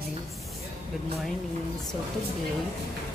Guys, good morning. So today,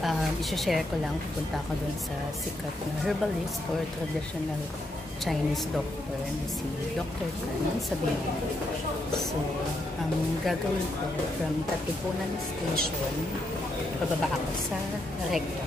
um, isi-share ko lang, pupunta ako dun sa sikat na herbalist or traditional Chinese doctor na si Dr. Tan sa Binoy. So, ang gagawin ko from Katipunan Station, pababa ako sa Recto.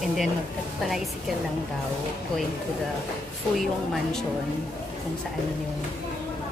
And then mag-tricycle lang daw going to the Fuyong Mansion kung saan yung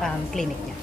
um, clinic niya.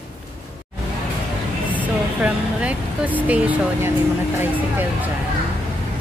From Recto Station, yan yung mga tricycle dyan.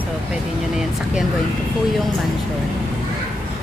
So, pwede nyo na yan sakyan going to Fuyong Mansion.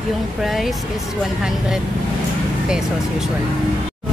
Yung price is 100 pesos usually. So,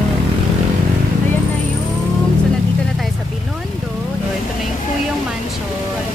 ayan na yung... So, nandito na tayo sa Binondo. So, ito na yung Fuyong Mansion.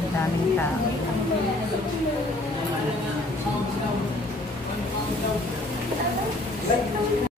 Ang daming tao.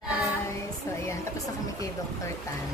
Guys, so ayan, tapos na kami kay Dr. Tan.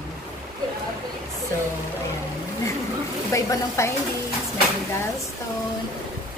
So, ayan. Iba-iba ng findings. May gallstone,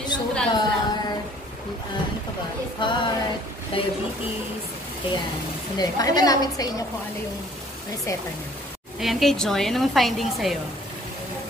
sugar, uh, ano pa ba? Heart, diabetes. Ayan. Sandali. Pakita namin sa inyo kung ano yung reseta niya. Ayan, kay Joy, anong findings sa'yo?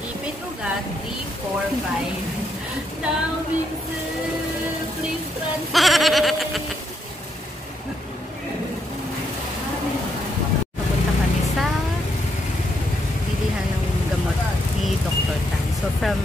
Ipit ugat, 3, 4, 5. Dami sir, please translate. Papunta kami sa bilihan ng gamot ni Dr. Tan. So, from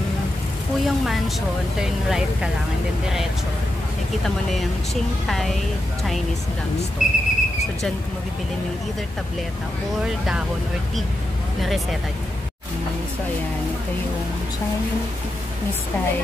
Puyong Mansion, turn right ka lang and then diretso. Nakikita mo na yung Ching Tai Chinese Drugstore. So, dyan mo yung either tableta or dahon or tea na reseta niya. Mm, So, ayan. Ito yung Chinese Tai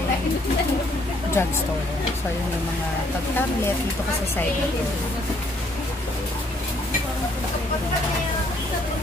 Drugstore. So, yun yung mga pag-tablet dito ka sa side na to.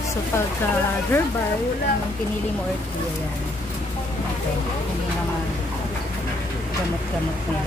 So, pag uh, herbal, ang pinili mo or tea, ayan. Ito, yung mga gamot-gamot nila.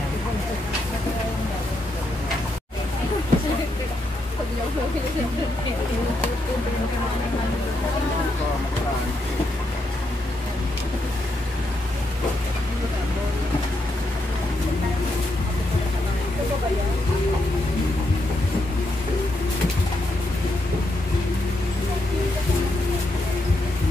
Hola,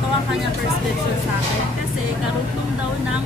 ito ang kanyang prescription sa akin kasi karugtong daw ng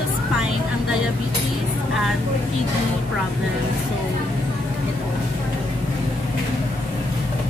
sa spine ang diabetes and kidney problems. So, ito.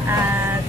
At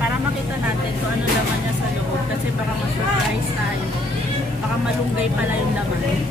para makita natin kung ano laman niya sa loob kasi baka ma-surprise tayo. Baka malunggay pala yung laman.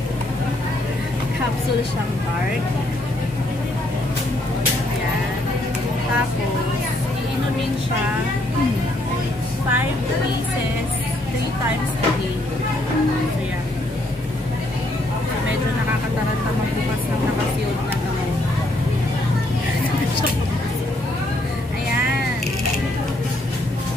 Capsule siyang dark. Ayan. Tapos, iinumin siya 5 pieces 3 times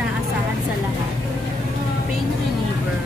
inaasahan sa lahat. Pain reliever.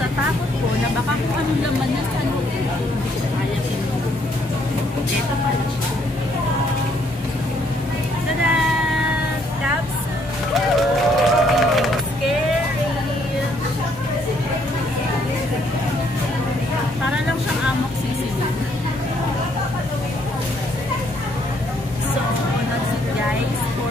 Sa takot ko na baka kung anong laman niya sa loob, hindi ko kaya pinuha. Ito pala siya.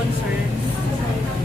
Concerns.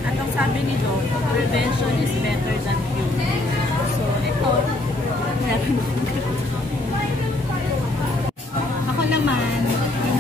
At ang sabi ni Doc, prevention is better than cure. So, ito, meron Ako naman, yung, yung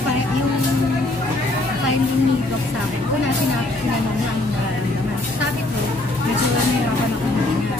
finding ni Doc sa akin, kung na sinabi tinanong na ang nararamdaman. Sabi ko, medyo nahirapan ako huminga.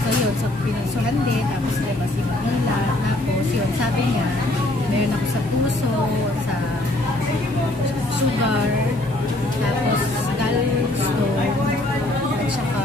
So yun, so pinusok, pinusuhan din, tapos labas yung ila. Tapos yun, sabi niya, meron ako sa puso, sa sugar, tapos gallstone, at saka,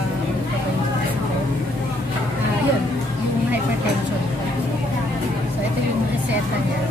ah, yun, yung hypertension ko. So, ito reseta niya.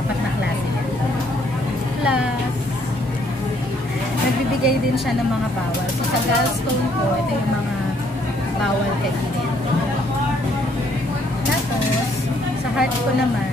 Dapat na klase niya. Plus, nagbibigay din siya ng mga bawal. So, sa gallstone ko, ito yung mga bawal kainin. Tapos, sa heart ko naman,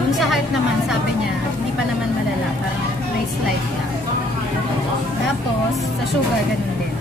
yung sa heart naman, sabi niya, hindi pa naman malala, parang may slight lang. Tapos, sa sugar, ganun din.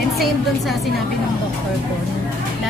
And same dun sa sinabi ng doktor ko,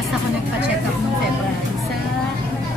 last ako nagpa-check up nung February sa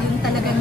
yung talagang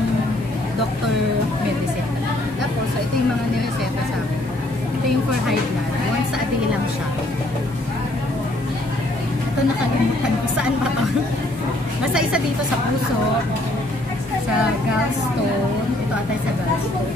doctor medicine. Tapos, ito yung mga nireseta sa akin. Ito yung for high blood. Once a day lang siya. Ito nakalimutan ko. Saan ba to? Basta isa dito sa puso, sa gallstone. Ito atay sa gallstone.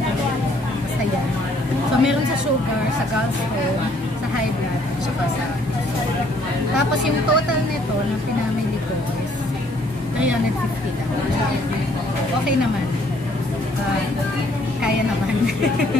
Basta yan. So, meron sa sugar, sa gallstone, sa high blood, at saka sa tapos yung total nito na pinamili ko is 350 lang. Okay naman. Ah, kaya naman.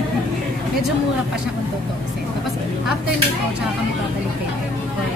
Medyo mura pa siya kung tutuusin. Tapos after nito, tsaka kami babalik kayo for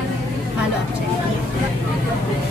follow-up check.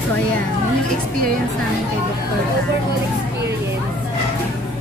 So ayan, yun yung experience namin kay Dr. Overall experience.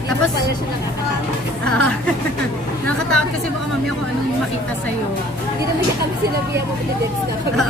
Tapos, Pala siya nakakatakot. ah, nakakatakot kasi baka mamaya kung anong makita sa'yo. Hindi naman siya kami sinabihan mo pinadets na kami.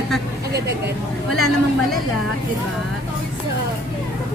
Agad-agad. Wala namang malala, di ba? So,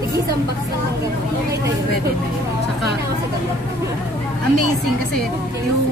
tig-isang box lang ng gamot. Okay tayo. Pwede na yun. Tsaka, amazing kasi yung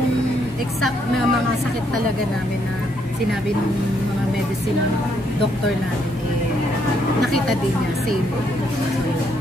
exact na mga sakit talaga namin na sinabi ng mga medicine doctor namin eh nakita din niya same so, yun.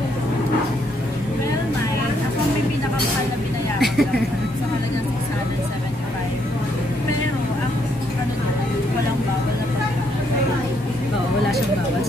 Well, mine, ako may pinakamahal na binayaran sa halagang 675. Pero, ang ano doon, walang bawal na pagkain. Oo, wala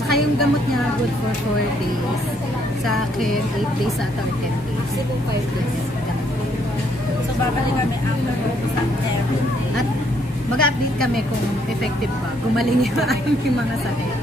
siyang bawal saka yung gamot niya good for 4 days sa akin 8 days ata or 10 days Kasi kung 5 days. So, babalik kami after day. at mag-update kami kung effective ba gumaling yung aming mga sakit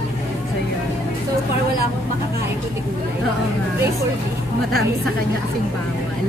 so yun So far, wala akong makakain kundi gulay. Oo nga. Pray for me. Madami sa kanya kasing bawal.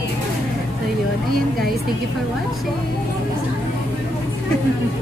so yun. Ayun guys, thank you for watching.